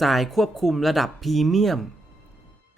สายควบคุมระดับพรีเมียม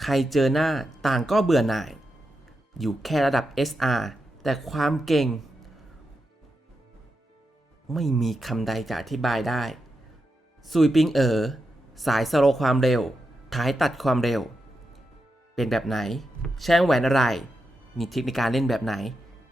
ใครเจอหน้าต่างก็เบื่อหน่าย อยู่แค่ระดับ SR แต่ความเก่ง ไม่มีคำใดจะอธิบายได้ซุยปิงเอ๋อสายสโลความเร็ว ท้ายตัดความเร็ว เป็นแบบไหน แช่งแหวนอะไร มีเทคนิคการเล่นแบบไหน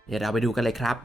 เดี๋ยวเราไปดูกันเลยครับ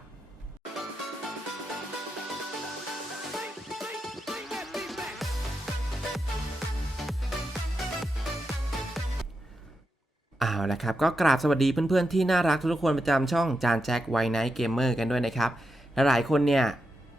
เอาละครับ ก็กราบสวัสดีเพื่อนๆที่น่ารักทุกคนประจำช่องจานแจ็คไวไนท์เกมเมอร์กันด้วยนะครับและหลายคนเนี่ย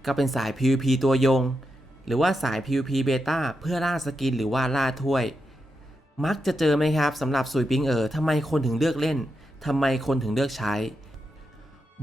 ก็เป็นสาย PVP ตัวยง หรือว่าสาย PVP เบต้าเพื่อล่าสกินหรือว่าล่าถ้วย มักจะเจอไหมครับสำหรับสุยปิงเอ๋อทำไมคนถึงเลือกเล่นทำไมคนถึงเลือกใช้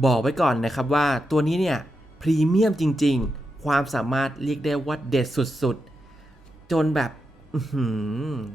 บอกไว้ก่อนนะครับว่าตัวนี้เนี่ยพรีเมียมจริง ๆ ความสามารถเรียกได้ว่าเด็ดสุดๆ จนแบบ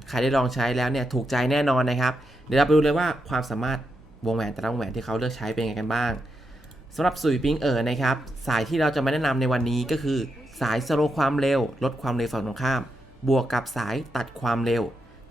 ใครได้ลองใช้แล้วเนี่ยถูกใจแน่นอนนะครับ เดี๋ยวเราไปดูเลยว่าความสามารถวงแหวนแต่ละวงแหวนที่เขาเลือกใช้เป็นยังไงกันบ้างสำหรับสุยปิงเอ๋อนะครับ สายที่เราจะมาแนะนำในวันนี้ก็คือ สายสโลวความเร็ว ลดความเร็วฝั่งตรงข้าม บวกกับสายตัดความเร็ว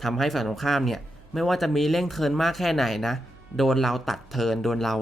ทำให้ฝั่งตรงข้ามเนี่ยไม่ว่าจะมีเร่งเทินมากแค่ไหนนะ โดนเราตัดเทินโดนเรา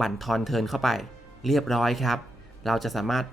บั่นทอนเทินเข้าไป เรียบร้อยครับ เราจะสามารถ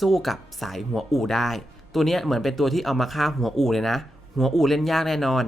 สู้กับสายหัวอู่ได้ ตัวนี้เหมือนเป็นตัวที่เอามาฆ่าหัวอู่เลยนะ หัวอู่เล่นยากแน่นอน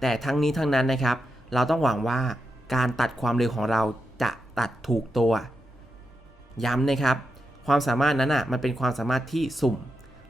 แต่ทั้งนี้ทั้งนั้นนะครับ เราต้องหวังว่าการตัดความเร็วของเราจะตัดถูกตัว ย้ำนะครับ ความสามารถนั้นอะมันเป็นความสามารถที่สุ่ม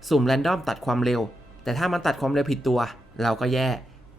สุ่มแรนดอมตัดความเร็ว แต่ถ้ามันตัดความเร็วผิดตัว เราก็แย่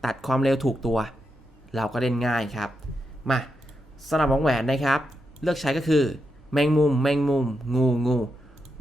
ตัดความเร็วถูกตัว เราก็เล่นง่ายครับ มาสำหรับวงแหวนนะครับ เลือกใช้ก็คือ แมงมุม แมงมุม งูงู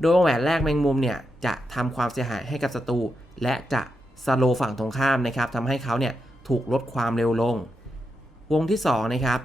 โดยวงแหวนแรกแมงมุมเนี่ยจะทำความเสียหายให้กับศัตรูและจะสโลฝั่งตรงข้ามนะครับทำให้เขาเนี่ยถูกลดความเร็วลง วงที่สองนะครับ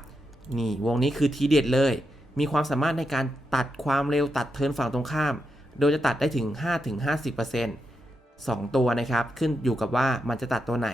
นี่วงนี้คือทีเด็ดเลย มีความสามารถในการตัดความเร็วตัดเทินฝั่งตรงข้าม โดยจะตัดได้ถึง 5-50% 2 ตัวนะครับ ขึ้นอยู่กับว่ามันจะตัดตัวไหน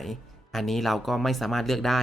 อันนี้เราก็ไม่สามารถเลือกได้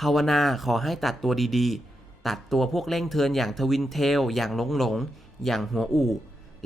ภาวนาขอให้ตัดตัวดีๆ ตัดตัวพวกเร่งเทินอย่างทวินเทล อย่างหลงหลง อย่างหัวอู่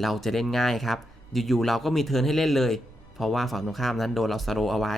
เราจะเล่นง่ายครับ อยู่ๆเราก็มีเทิร์นให้เล่นเลย เพราะว่าฝั่งตรงข้ามนั้นโดนเราสโลเอาไว้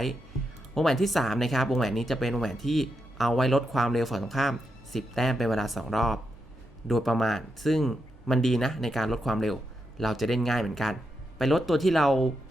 วงแหวนที่ 3 นะครับ วงแหวนนี้จะเป็นวงแหวนที่เอาไว้ลดความเร็วฝั่งตรงข้าม 10 แต้มเป็นเวลา 2 รอบ โดยประมาณ ซึ่งมันดีนะในการลดความเร็ว เราจะเล่นง่ายเหมือนกัน ไปลดตัวที่เรา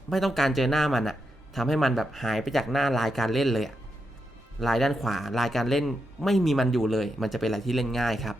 ไม่ต้องการเจอหน้ามันอะทำให้มันแบบหายไปจากหน้าลายการเล่นเลยอะลายด้านขวาลายการเล่นไม่มีมันอยู่เลย มันจะเป็นอะไรที่เล่นง่ายครับ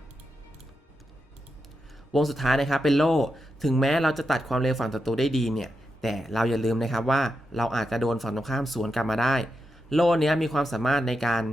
วงสุดท้ายนะครับเป็นโล่ ถึงแม้เราจะตัดความเร็วฝั่งศัตรูได้ดีเนี่ย แต่เราอย่าลืมนะครับว่าเราอาจจะโดนฝั่งตรงข้ามสวนกลับมาได้ โล่เนี้ยมีความสามารถในการ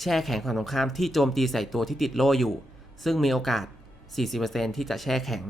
แช่แข็งฝั่งตรงข้ามที่โจมตีใส่ตัวที่ติดโล่อยู่ ซึ่งมีโอกาส 40%ที่จะแช่แข็ง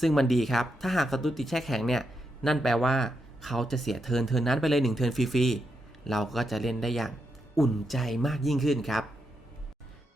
ซึ่งมันดีครับ ถ้าหากศัตรูติดแช่แข็งเนี่ย นั่นแปลว่าเขาจะเสียเทินเทินนั้นไปเลย1เทินฟรีๆ เราก็จะเล่นได้อย่างอุ่นใจมากยิ่งขึ้นครับ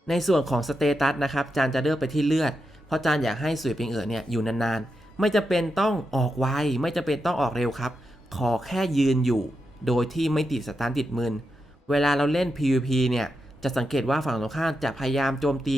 ในส่วนของสเตตัสนะครับ จานจะเลือกไปที่เลือด เพราะจานอยากให้สวยเปิงเอ๋อเนี่ยอยู่นานๆ ไม่จะเป็นต้องออกไวไม่จะเป็นต้องออกเร็วครับ ขอแค่ยืนอยู่ โดยที่ไม่ติดสตาร์ติดมืนเวลาเราเล่น PVP เนี่ย จะสังเกตว่าฝั่งตรงข้ามจะพยายามโจมตี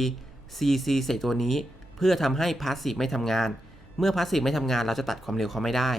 CC ใส่ตัวนี้ เพื่อทำให้พาสซีฟไม่ทำงาน เมื่อพาสซีฟไม่ทำงานเราจะตัดความเร็วเขาไม่ได้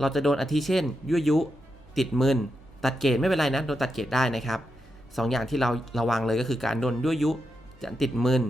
เราจะโดนอาทิเช่นยั่วยุติดมึนตัดเกรดไม่เป็นไรนะโดนตัดเกรดได้นะครับสองอย่างที่เราระวังเลยก็คือการโดนยั่วยุจะติดมึน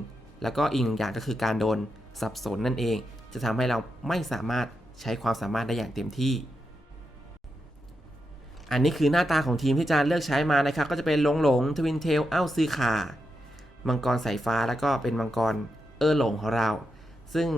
แล้วก็อีกหนึ่งอย่างก็คือการโดนสับสนนั่นเอง จะทำให้เราไม่สามารถใช้ความสามารถได้อย่างเต็มที่ อันนี้คือหน้าตาของทีมที่จานเลือกใช้มานะครับ ก็จะเป็นหลงหลงทวินเทลเอ้าซื้อขามังกรสายฟ้าแล้วก็เป็นมังกรเออหลงของเรา ซึ่ง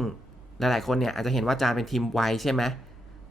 หลายๆคนเนี่ยอาจจะเห็นว่าจานเป็นทีมไวใช่ไหม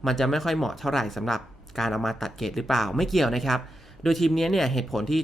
มันจะไม่ค่อยเหมาะเท่าไหร่สำหรับการเอามาตัดเกรดหรือเปล่าไม่เกี่ยวนะครับ โดยทีมนี้เนี่ยเหตุผลที่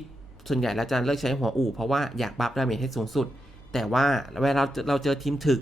ส่วนใหญ่แล้วจานเลือกใช้หัวอู่เพราะว่าอยากบัฟดาเมจให้สูงสุด แต่ว่าเวลาเราเจอทีมถึก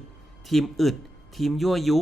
ทีมอึด ทีมยั่วยุ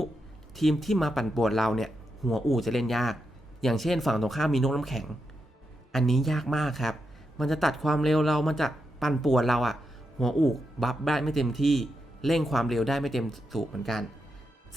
ทีมที่มาปั่นป่วนเราเนี่ย หัวอู่จะเล่นยาก อย่างเช่นฝั่งตรงข้ามมีนกน้ำแข็ง อันนี้ยากมากครับ มันจะตัดความเร็วเรา มันจะปั่นป่วนเราอะหัวอู่บัฟได้ไม่เต็มที่ เร่งความเร็วได้ไม่เต็มสูบเหมือนกัน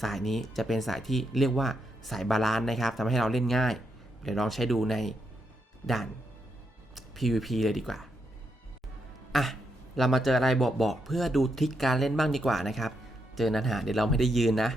สายนี้จะเป็นสายที่เรียกว่าสายบาลานซ์นะครับทำให้เราเล่นง่าย เดี๋ยวลองใช้ดูในด่าน PVP เลยดีกว่า อะ เรามาเจออะไรบอกๆเพื่อดูทริคการเล่นบ้างดีกว่านะครับ เจอนันหาเดี๋ยวเราไม่ได้ยืนนะ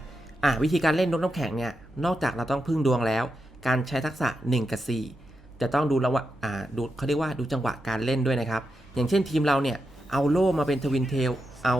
อะวิธีการเล่นนกน้ำแข็งเนี่ยนอกจากเราต้องพึ่งดวงแล้ว การใช้ทักษะ 1 กับ 4 จะต้องดูระหวะอ่าดูเขาเรียกว่าดูจังหวะการเล่นด้วยนะครับ อย่างเช่นทีมเราเนี่ยเอาโล่มาเป็นทวินเทลเอา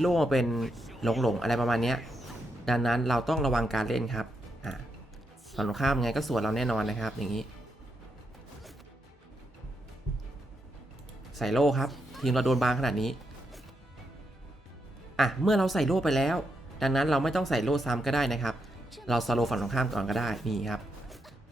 โล่มาเป็นหลงหลงอะไรประมาณนี้ดังนั้นเราต้องระวังการเล่นครับอ่าฝั่งตรงข้ามไงก็สวนเราแน่นอนนะครับ อย่างนี้ ใส่โล่ครับ ทีมเราโดนบางขนาดนี้ อะเมื่อเราใส่โล่ไปแล้ว ดังนั้นเราไม่ต้องใส่โล่ซ้ำก็ได้นะครับ เราสโลฝั่งตรงข้ามก่อนก็ได้นี่ครับ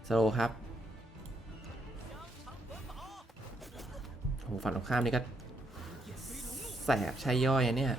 สโลครับโอ้โหฝั่งตรงข้ามนี่ก็แสบใช่ย่อยอเนี่ย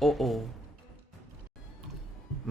โอ้โอ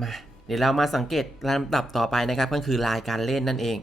มาเดี๋ยวเรามาสังเกตลำดับต่อไปนะครับก็คือลายการเล่นนั่นเอง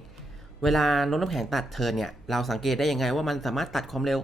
เวลาลน้ำแข็งตัดเทิร์นเนี่ยเราสังเกตได้ยังไงว่ามันสามารถตัดความเร็ว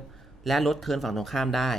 และลดเทิร์นฝั่งตรงข้ามได้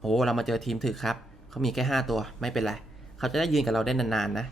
โอ้เรามาเจอทีมถึกครับ เขามีแค่ 5 ตัวไม่เป็นไร เขาจะได้ยืนกับเราได้นานๆนะ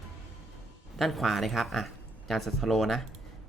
ด้านขวาเลยครับอะจานสโลนะ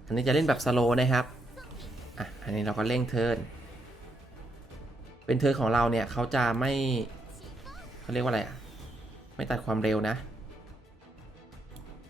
อันนี้จะเล่นแบบสโลนะครับอะอันนี้เราก็เร่งเทิร์นเป็นเทิร์นของเราเนี่ยเขาจะไม่เขาเรียกว่าอะไรอะไม่ตัดความเร็วนะ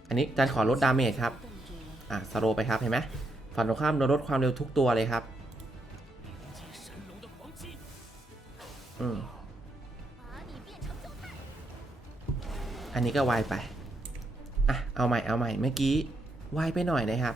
อันนี้จานขอลดดาเมจครับอะสโลไปครับเห็นไหมฝั่งตรงข้ามเราลดความเร็วทุกตัวเลยครับอืม อันนี้ก็ไวไป อะ เอาใหม่ เอาใหม่ เมื่อกี้ไวไปหน่อยนะครับ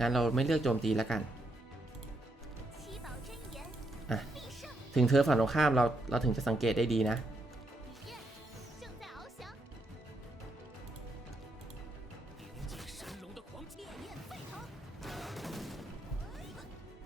งั้นเราไม่เลือกโจมตีแล้วกัน อะ ถึงเธอฝั่งตรงข้ามเราเราถึงจะสังเกตได้ดีนะ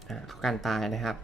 อะเขากันตายนะครับ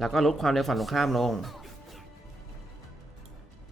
แล้วก็ลดความเร็วฝั่งตรงข้ามลง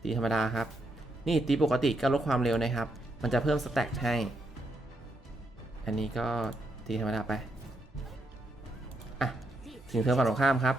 ตีธรรมดาครับ นี่ตีปกติก็ลดความเร็วนะครับ มันจะเพิ่มสแต็กให้ อันนี้ก็ตีธรรมดาไป อะ ถึงเธอฝั่งตรงข้ามครับ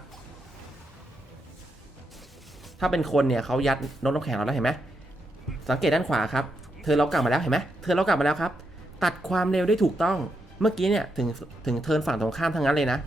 ถ้าเป็นคนเนี่ยเขายัดนกน้ำแข็งเราแล้วเห็นไหม สังเกตด้านขวาครับ เธอเรากลับมาแล้วเห็นไหม เธอเรากลับมาแล้วครับ ตัดความเร็วได้ถูกต้อง เมื่อกี้เนี่ยถึงถึงเทิร์นฝั่งตรงข้ามทั้งนั้นเลยนะ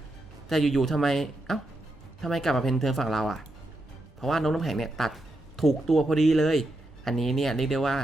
แต่อยู่ๆทำไม เอ้าทำไมกลับมาเป็นเทิร์นฝั่งเราอะ เพราะว่านกน้ำแข็งเนี่ยตัดถูกตัวพอดีเลย อันนี้เนี่ยเรียกได้ว่า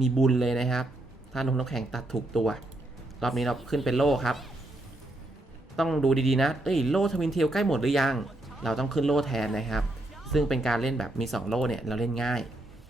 มีบุญเลยนะครับถ้านกน้ำแข็งตัดถูกตัว รอบนี้เราขึ้นเป็นโล่ครับ ต้องดูดีๆนะ เอ้ยโล่ทวินเทลใกล้หมดหรือยัง เราต้องขึ้นโล่แทนนะครับ ซึ่งเป็นการเล่นแบบมี 2 โล่เนี่ยเราเล่นง่าย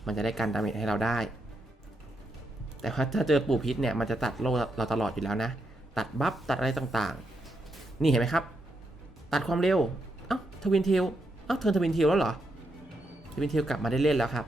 มันจะได้กันดาเมจให้เราได้ แต่ว่าถ้าเจอปู่พิษเนี่ยมันจะตัดโล่เราตลอดอยู่แล้วนะ ตัดบัฟตัดอะไรต่างๆ นี่เห็นไหมครับ ตัดความเร็ว เอ้าทวินเทล เอ้าเทิร์นทวินเทลแล้วเหรอทวินเทลกลับมาได้เล่นแล้วครับ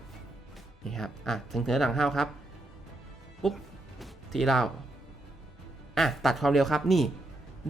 นี่ครับ อะถึงเถือหลังห้าวครับ ปุ๊บทีเรา อะ ตัดความเร็วครับ นี่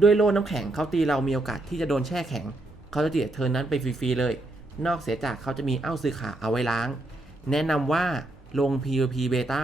ด้วยโล่น้ำแข็งเขาตีเรามีโอกาสที่จะโดนแช่แข็ง เขาจะเตียเทิร์นนั้นไปฟรีๆเลย นอกเสียจากเขาจะมีเอ้าซื้อขาเอาไว้ล้าง แนะนำว่าลง PVP Beta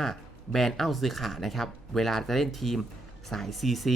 แบนเอ้าซื้อขานะครับ เวลาจะเล่นทีมสาย CC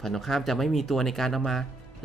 ฝั่งตรงข้ามจะไม่มีตัวในการเอามา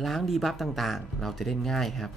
ล้างดีบัฟต่างๆ เราจะเล่นง่ายครับ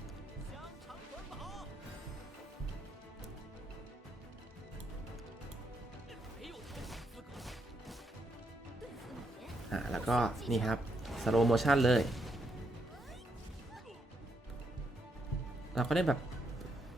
อะแล้วก็นี่ครับสโลโมชันเลย เราก็เล่นแบบ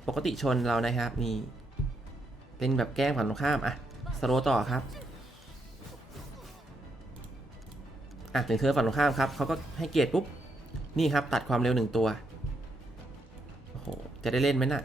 ปกติชนเรานะครับนี่เล่นแบบแกล้งฝั่งตรงข้ามอะสโลต่อครับอะถึงเธอฝั่งตรงข้ามครับเขาก็ให้เกียรติปุ๊บนี่ครับตัดความเร็วหนึ่งตัวโอ้โหจะได้เล่นไหมน่ะ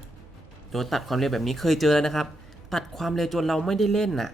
โดนตัดความเร็วแบบนี้เคยเจอแล้วนะครับ ตัดความเร็วจนเราไม่ได้เล่นน่ะ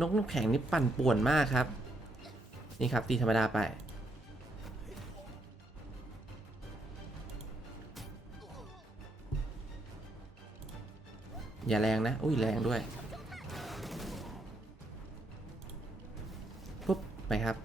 นกน้ำแข็งนี่ปั่นป่วนมากครับ นี่ครับ ตีธรรมดาไป อย่าแรงนะ อุ้ยแรงด้วย ปุ๊บ ไปครับ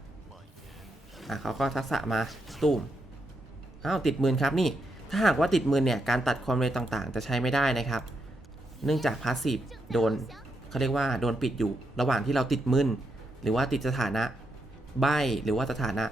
อะเขาก็ทักษะมา ตูมอ้าวติดมือครับนี่ ถ้าหากว่าติดมือเนี่ย การตัดความเร็วต่างๆ จะใช้ไม่ได้นะครับ เนื่องจากพาสซีฟโดนเขาเรียกว่าโดนปิดอยู่ระหว่างที่เราติดมืนหรือว่าติดสถานะ ใบหรือว่าสถานะ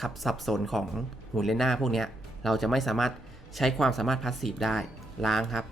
ขับสับสนของหุ่นเลนหน้าพวกนี้เราจะไม่สามารถใช้ความสามารถพาสซีฟได้ล้างครับ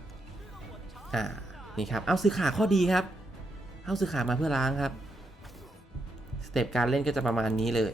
อ่านี่ครับเอาซื้อขาข้อดีครับ เอาซื้อขามาเพื่อล้างครับสเต็ปการเล่นก็จะประมาณนี้เลย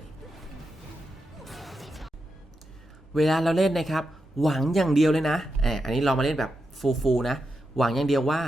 เวลาเราเล่นนะครับ หวังอย่างเดียวเลยนะแอบอันนี้เรามาเล่นแบบฟูฟูๆนะ หวังอย่างเดียวว่า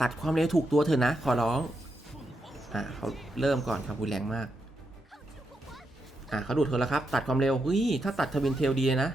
ตัดความเร็วถูกตัวเถอะนะ ขอร้องอ่าเขาเริ่มก่อนครับวุนแรงมาก อะเขาดูดเธอแล้วครับ ตัดความเร็วเฮ้ยถ้าตัดทวินเทลดีนะ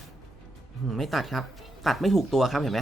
ไม่ตัดครับ ตัดไม่ถูกตัวครับเห็นไหม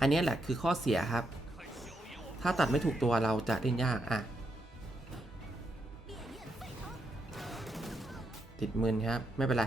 อันนี้แหละคือข้อเสียครับ ถ้าตัดไม่ถูกตัวเราจะเล่นยากอะติดมืนครับ ไม่เป็นไร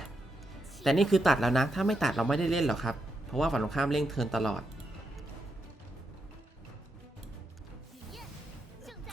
แต่นี่คือตัดแล้วนะ ถ้าไม่ตัดเราไม่ได้เล่นหรอกครับ เพราะว่าฝั่งตรงข้ามเร่งเทินตลอด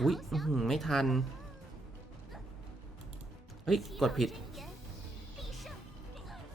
อุ้ยไม่ทัน เฮ้ย กดผิด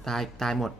ตาย ตายหมด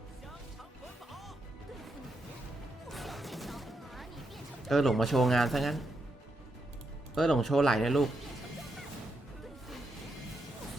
เออหลงมาโชว์งานซะงั้น เออหลงโชว์ไหลนะลูก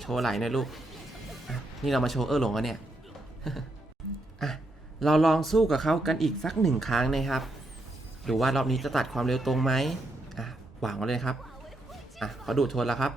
โชว์ไหลนะลูก นี่เรามาโชว์เออหลงกันเนี่ย อะ เราลองสู้กับเขากันอีกสักหนึ่งครั้งนะครับ ดูว่ารอบนี้จะตัดความเร็วตรงไหมอะวางไว้เลยครับ อะเขาดูดทนแล้วครับ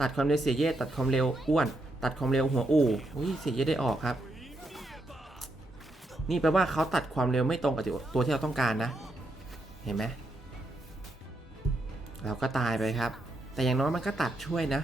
ตัดความเร็วเสียเย่ตัดความเร็วอ้วน ตัดความเร็วหัวอู่อุ้ยเสียเย่ได้ออกครับ นี่แปลว่าเขาตัดความเร็วไม่ตรงกับตัวที่เราต้องการนะ เห็นไหมเราก็ตายไปครับ แต่อย่างน้อยมันก็ตัดช่วยนะ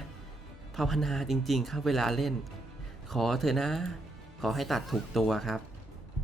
ภาวนาจริง ๆ ครับเวลาเล่น ขอเถอะนะ ขอให้ตัดถูกตัวครับ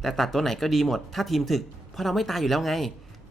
แต่ตัดตัวไหนก็ดีหมด ถ้าทีมถึก เพราะเราไม่ตายอยู่แล้วไง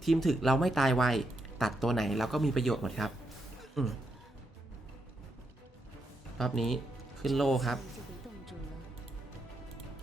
ทีมถึกเราไม่ตายไว ตัดตัวไหนเราก็มีประโยชน์หมดครับ อืมรอบนี้ขึ้นโลครับ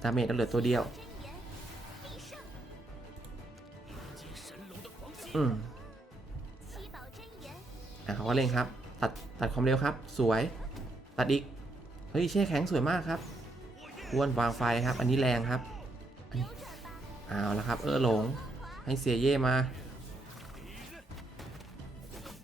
ดาเมจเราเหลือตัวเดียว อืมอะเขาก็เล่นครับ ตัดตัดความเร็วครับ สวย ตัดอีก เฮ้ยแช่แข็งสวยมากครับอ้วนวางไฟครับ อันนี้แรงครับอันนี้เอาละครับ เออหลง ให้เสียเย่มา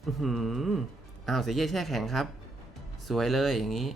อือหืออ้าวเสียเย่แช่แข็งครับ สวยเลยอย่างนี้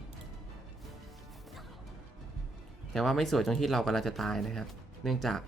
แต่ว่าไม่สวยตรงที่เรากำลังจะตายนะครับ เนื่องจาก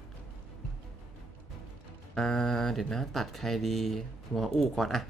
อ่าเดี๋ยวนะ ตัดใครดีหัวอู้ก่อนอะ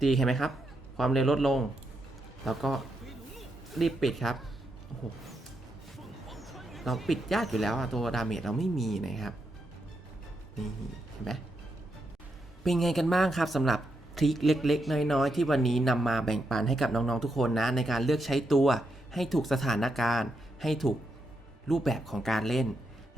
ตีเห็นไหมครับ ความเร็วลดลง แล้วก็รีบปิดครับโอ้โหเราปิดยากอยู่แล้วอะตัวดาเมจเราไม่มีนะครับนี่เห็นไหมเป็นไงกันบ้างครับสำหรับทริคเล็ก ๆ น้อย ๆ ที่วันนี้นำมาแบ่งปันให้กับน้อง ๆ ทุกคนนะ ในการเลือกใช้ตัวให้ถูกสถานการณ์ ให้ถูกรูปแบบของการเล่น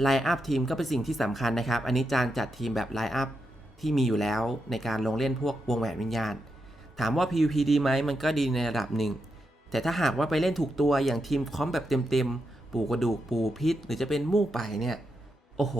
ไลน์อัพทีมก็เป็นสิ่งที่สำคัญนะครับ อันนี้จานจัดทีมแบบไลน์อัพที่มีอยู่แล้วในการลงเล่นพวกวงแหวนวิญญาณ ถามว่า PVP ดีไหมมันก็ดีในระดับหนึ่ง แต่ถ้าหากว่าไปเล่นถูกตัวอย่างทีมคอมแบบเต็มๆ ปูกระดูกปูพิษ หรือจะเป็นมู่ไปเนี่ย โอ้โห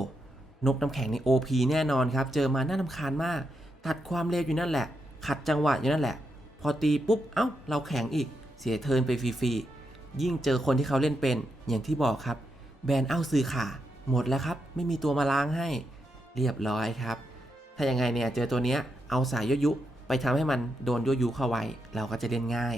นกน้ำแข็งใน OP แน่นอนครับ เจอมาน่าลำคาญมาก ตัดความเร็วอยู่นั่นแหละ ขัดจังหวะอยู่นั่นแหละ พอตีปุ๊บ เอ้า เราแข็งอีก เสียเทินไปฟรีๆ ยิ่งเจอคนที่เขาเล่นเป็น อย่างที่บอกครับ แบนเอ้าซื้อขา หมดแล้วครับ ไม่มีตัวมาล้างให้ เรียบร้อยครับ ถ้ายังไงเนี่ยเจอตัวเนี้ยเอาสายยุยุไปทำให้มันโดนยุยุเข้าไว้ เราก็จะเล่นง่าย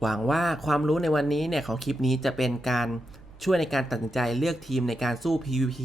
หวังว่าความรู้ในวันนี้เนี่ยของคลิปนี้จะเป็นการช่วยในการตัดสินใจเลือกทีมในการสู้ PVP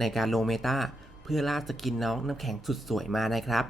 ในการลงเมตาเพื่อล่าสกินน้องน้ำแข็งสุดสวยมานะครับ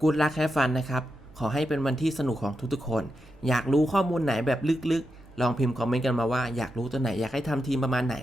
กูดลักแค่ฟันนะครับ ขอให้เป็นวันที่สนุกของทุกๆคน อยากรู้ข้อมูลไหนแบบลึกๆ ลองพิมพ์คอมเมนต์กันมาว่าอยากรู้ตัวไหนอยากให้ทำทีมประมาณไหน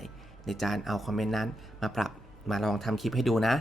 เดี๋ยวจานเอาคอมเมนต์นั้นมาปรับมาลองทำคลิปให้ดูนะ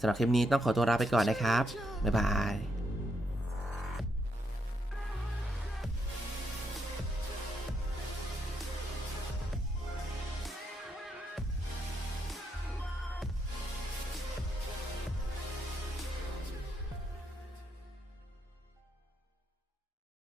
สำหรับคลิปนี้ต้องขอตัวลาไปก่อนนะครับบ๊ายบาย